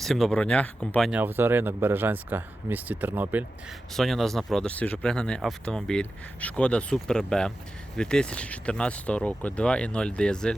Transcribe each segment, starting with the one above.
Всім доброго дня. Компанія Авторинок Бережанська в місті Тернопіль. Соня у нас на продаж свіжопригнаний автомобіль Шкода Супер Б 2014 року 2.0 дизель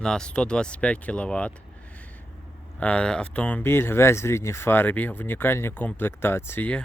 на 125 кВт. Автомобіль весь в рідній фарбі, в унікальній комплектації.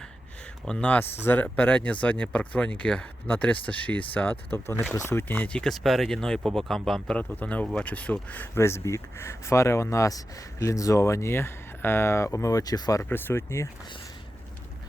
У нас передні задні парктроніки на 360, тобто вони присутні не тільки спереді, але й по бокам бампера, тобто вони бачать всю весь бік. Фари у нас лінзовані, е, омивачі фар присутні.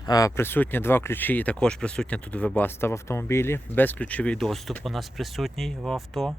Е, Присутні два ключі і також присутня тут вебаста в автомобілі. Безключовий доступ у нас присутній в авто.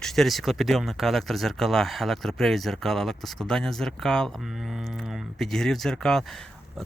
4 стеклопідйомника, електрозеркала, електропривід зеркал, електроскладання зеркал, підігрів дзеркал,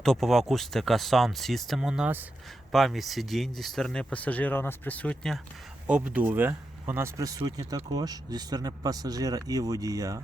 топова акустика Sound System у нас, пам'ять сидінь зі сторони пасажира у нас присутня, обдуви у нас присутні також зі сторони пасажира і водія.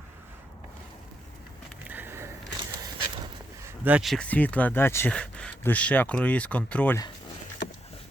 Датчик світла, датчик дощу, круїз контроль,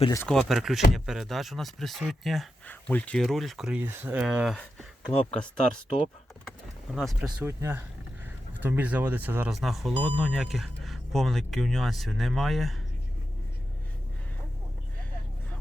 пиліскове переключення передач у нас присутнє, мультируль, круїз, е, кнопка старт-стоп у нас присутня. Автомобіль заводиться зараз на холодну, ніяких помилків, нюансів немає.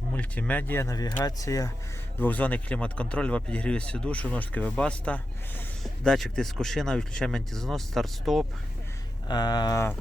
Мультимедіа, навігація, двохзонний клімат-контроль, два підігріві сидушу, ножки вебаста, датчик тиску шина, відключаємо антизнос, старт-стоп. Е,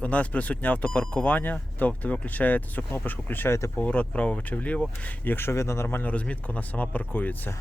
у нас присутнє автопаркування, тобто ви включаєте цю кнопочку, включаєте поворот вправо чи вліво, і якщо видно нормальну розмітку, вона сама паркується.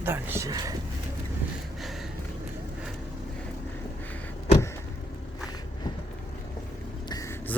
Далі.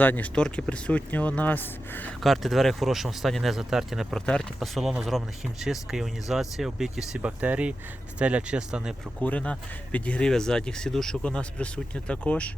Задні шторки присутні у нас. Карти дверей в хорошому стані не затерті, не протерті. По салону зроблена хімчистка, іонізація, вбиті всі бактерії, стеля чиста, не прокурена. Підігріви задніх сідушок у нас присутні також.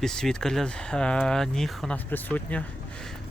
Підсвітка для е, ніг у нас присутня.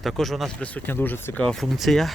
Також у нас присутня дуже цікава функція.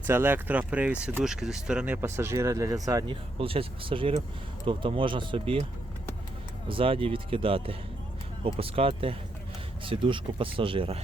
Це електропривід сідушки зі сторони пасажира для задніх виходить, пасажирів. Тобто можна собі ззаді відкидати, опускати сідушку пасажира.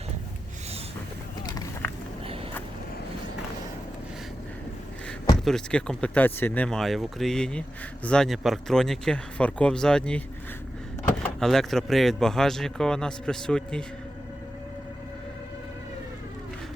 Повторюсь, таких комплектацій немає в Україні. Задні парктроніки, фаркоп задній, електропривід багажника у нас присутній.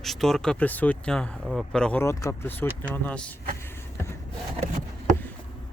Шторка присутня, е, перегородка присутня у нас.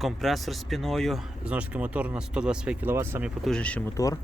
Компресор спіною. Знову ж таки мотор на 125 кВт, потужніший мотор.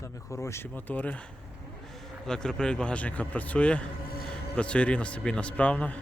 Самі хороші мотори. Електропривід багажника працює. Працює рівно, стабільно, справно.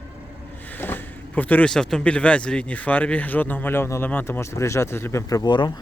Повторюся, автомобіль весь в рідній фарбі, жодного мальованого елементу можете приїжджати з любим прибором.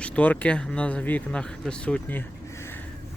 Шторки на вікнах присутні.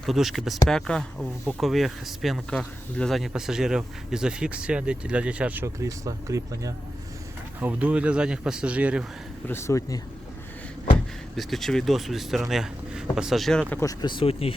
Подушки безпека в бокових спинках для задніх пасажирів, ізофіксія для дитячого крісла, кріплення, обдуви для задніх пасажирів присутні. Безключовий доступ зі сторони пасажира також присутній.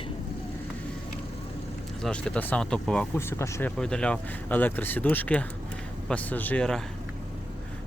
Таки, та сама топова акустика, що я повідомляв, електросідушки пасажира.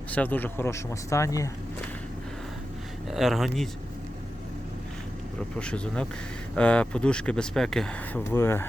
Все в дуже хорошому стані. Ергоні... Прошу дзвінок. Е, Подушки безпеки в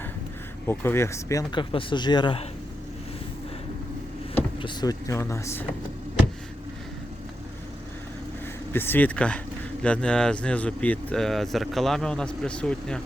бокових спинках пасажира. Присутні у нас. Підсвітка для е, знизу під е, дзеркалами у нас присутня.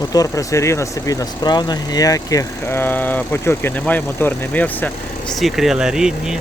Мотор працює рівно, стабільно, справно, ніяких е, потьоків немає, мотор не мився, всі крила рідні,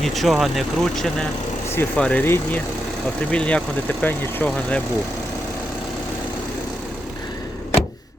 нічого не кручене, всі фари рідні, автомобіль ніякого ДТП нічого не був.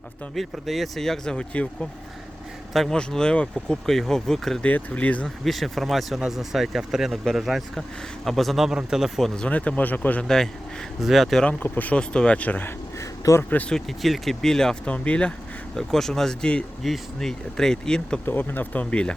Автомобіль продається як за готівку, так можливо покупка його в кредит, в лізинг. Більше інформації у нас на сайті авторинок Бережанська або за номером телефону. Дзвонити можна кожен день з 9 ранку по 6 вечора. Торг присутній тільки біля автомобіля. Також у нас дійсний трейд-ін, тобто обмін автомобіля.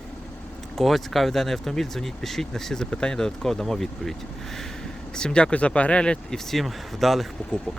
Кого цікавий даний автомобіль, дзвоніть, пишіть на всі запитання, додатково дамо відповідь. Всім дякую за перегляд і всім вдалих покупок.